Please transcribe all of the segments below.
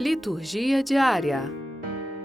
Liturgia diária.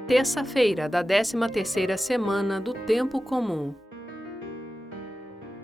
Terça-feira da 13ª semana do tempo comum.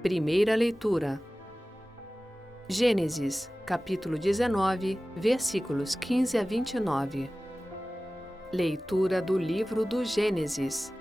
Primeira leitura. Gênesis, capítulo 19, versículos 15 a 29. Leitura do livro do Gênesis.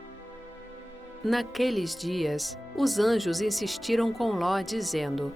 Naqueles dias, os anjos insistiram com Ló, dizendo: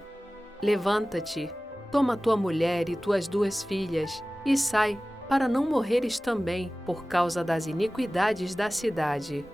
Levanta-te, toma tua mulher e tuas duas filhas e sai para não morreres também por causa das iniquidades da cidade.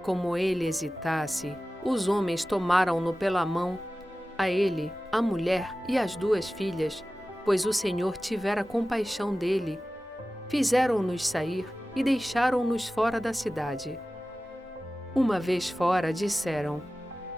Como ele hesitasse, os homens tomaram-no pela mão, a ele, a mulher e as duas filhas, pois o Senhor tivera compaixão dele. Fizeram-nos sair e deixaram-nos fora da cidade. Uma vez fora, disseram: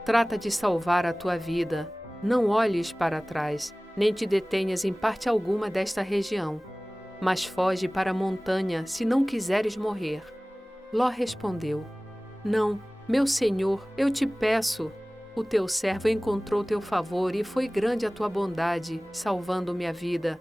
Trata de salvar a tua vida, não olhes para trás, nem te detenhas em parte alguma desta região mas foge para a montanha se não quiseres morrer. Ló respondeu: Não, meu senhor, eu te peço. O teu servo encontrou teu favor e foi grande a tua bondade, salvando-me a vida.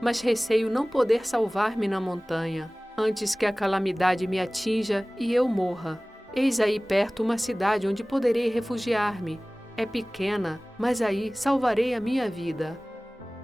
Mas receio não poder salvar-me na montanha, antes que a calamidade me atinja e eu morra. Eis aí perto uma cidade onde poderei refugiar-me. É pequena, mas aí salvarei a minha vida.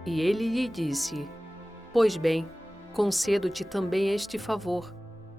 E ele lhe disse: Pois bem, concedo-te também este favor.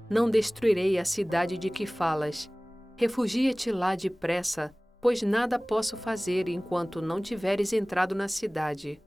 Não destruirei a cidade de que falas. Refugia-te lá depressa, pois nada posso fazer enquanto não tiveres entrado na cidade.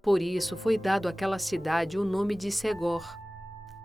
Por isso foi dado àquela cidade o nome de Segor.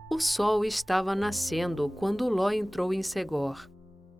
O sol estava nascendo quando Ló entrou em Segor.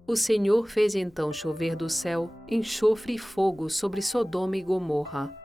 O Senhor fez então chover do céu enxofre e fogo sobre Sodoma e Gomorra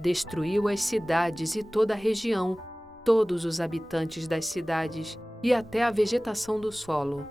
destruiu as cidades e toda a região, todos os habitantes das cidades e até a vegetação do solo.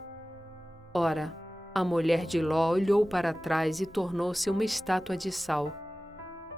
Ora, a mulher de Ló olhou para trás e tornou-se uma estátua de sal.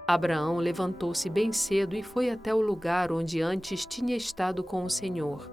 Abraão levantou-se bem cedo e foi até o lugar onde antes tinha estado com o Senhor.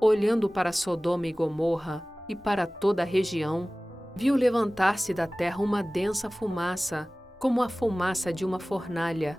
Olhando para Sodoma e Gomorra e para toda a região, viu levantar-se da terra uma densa fumaça, como a fumaça de uma fornalha,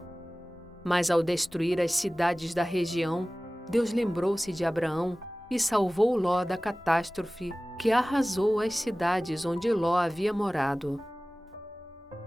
mas ao destruir as cidades da região, Deus lembrou-se de Abraão e salvou Ló da catástrofe que arrasou as cidades onde Ló havia morado.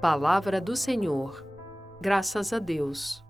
Palavra do Senhor. Graças a Deus.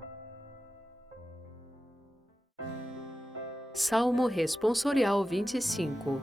Salmo Responsorial 25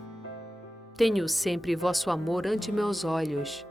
Tenho sempre vosso amor ante meus olhos.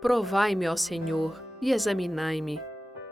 Provai-me, ó Senhor, e examinai-me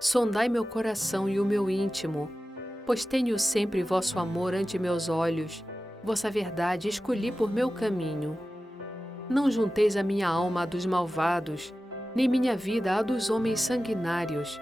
Sondai meu coração e o meu íntimo, pois tenho sempre vosso amor ante meus olhos, vossa verdade escolhi por meu caminho. Não junteis a minha alma à dos malvados, nem minha vida à dos homens sanguinários.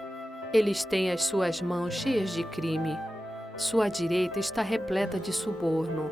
Eles têm as suas mãos cheias de crime, sua direita está repleta de suborno.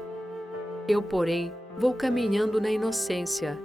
Eu, porém, vou caminhando na inocência.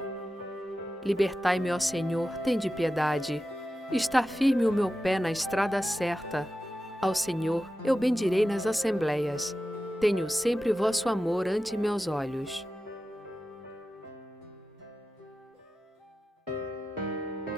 Libertai-me, ó Senhor, tende piedade Está firme o meu pé na estrada certa. Ao Senhor eu bendirei nas assembleias. Tenho sempre vosso amor ante meus olhos.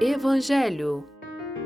Evangelho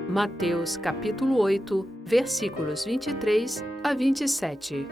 Mateus capítulo 8, versículos 23 a 27.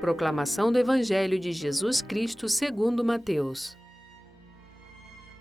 Proclamação do Evangelho de Jesus Cristo segundo Mateus.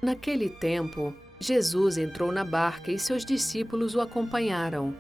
Naquele tempo, Jesus entrou na barca e seus discípulos o acompanharam.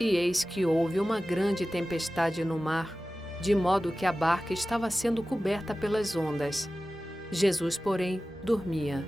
E eis que houve uma grande tempestade no mar, de modo que a barca estava sendo coberta pelas ondas. Jesus, porém, dormia.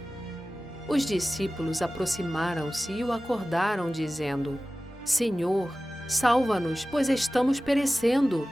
Os discípulos aproximaram-se e o acordaram, dizendo: Senhor, salva-nos, pois estamos perecendo.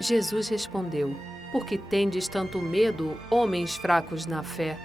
Jesus respondeu: Por que tendes tanto medo, homens fracos na fé?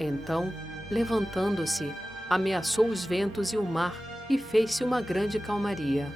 Então, Levantando-se, ameaçou os ventos e o mar e fez-se uma grande calmaria.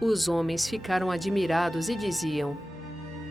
Os homens ficaram admirados e diziam: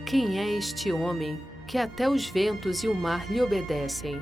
Quem é este homem que até os ventos e o mar lhe obedecem?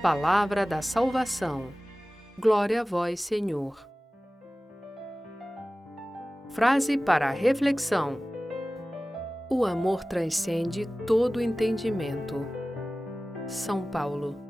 Palavra da salvação. Glória a vós, Senhor. Frase para a reflexão: O amor transcende todo entendimento. São Paulo.